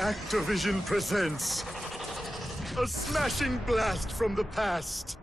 Activision presents a smashing blast from the past.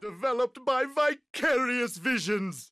Developed by Vicarious Visions.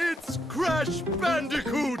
It's Crash Bandicoot!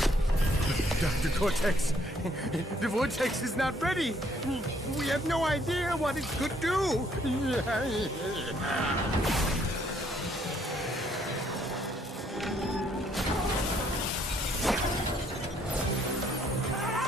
Dr. Cortex, the vortex is not ready. We have no idea what it could do.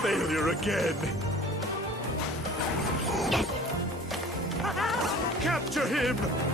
Failure again. Capture him!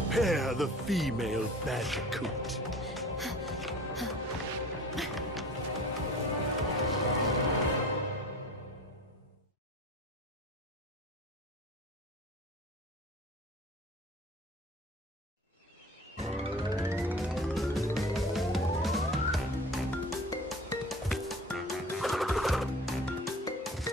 Prepare the female Bandicoot. Balik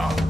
Stop!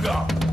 gue